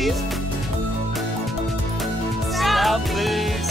please. Sprout, please.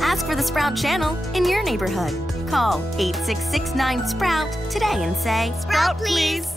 Ask for the Sprout channel in your neighborhood. Call 8669 Sprout today and say, Sprout, please.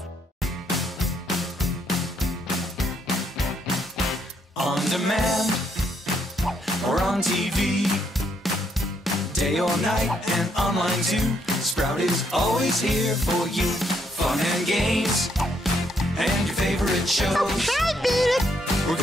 On demand or on TV, day or night and online too. Sprout is always here for you. Fun and games and your favorite shows.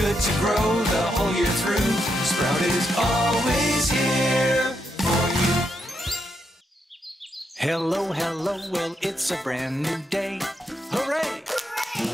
Good to grow the whole year through. Sprout is always here for you. Hello, hello, well, it's a brand new day. Hooray!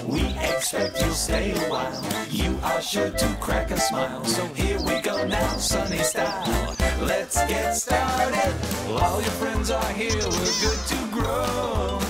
We expect you'll stay a while. You are sure to crack a smile. So here we go now, sunny style. Let's get started. All your friends are here, we're good to grow.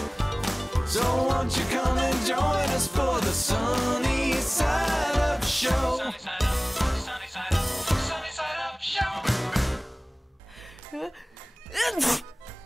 So won't you come and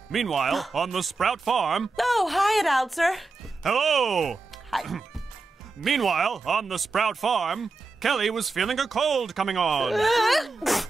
Meanwhile, on the Sprout Farm. Oh, hi, announcer. Hello! Hi. Meanwhile, on the Sprout Farm, Kelly was feeling a cold coming on.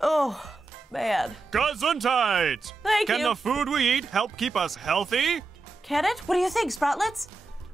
oh, man. Gesundheit! Thank Can you. the food we eat help keep us healthy? Can it? What do you think, Sproutlets?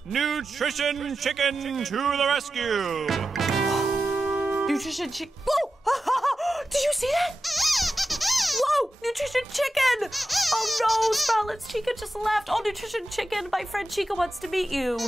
Nutrition Chicken to the rescue! Nutrition chicken. Whoa! Did you see that? Whoa! Nutrition chicken! Oh Sproutlets Chica just left. All Nutrition Chicken, my friend Chica wants to meet you.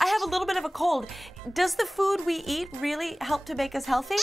I have a little bit of a cold. Does the food we eat really help to make us healthy?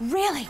Really?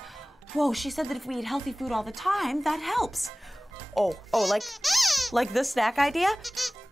Whoa, she said that if we eat healthy food all the time, that helps. Oh, oh, like, like this snack idea?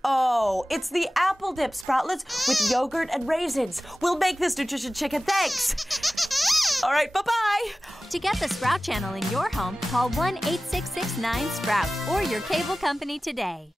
Oh, it's the apple dip sproutlets with yogurt and raisins. We'll make this nutrition chicken. Thanks. All right, bye-bye. To get the Sprout channel in your home, call 1 866 9 Sprout or your cable company today.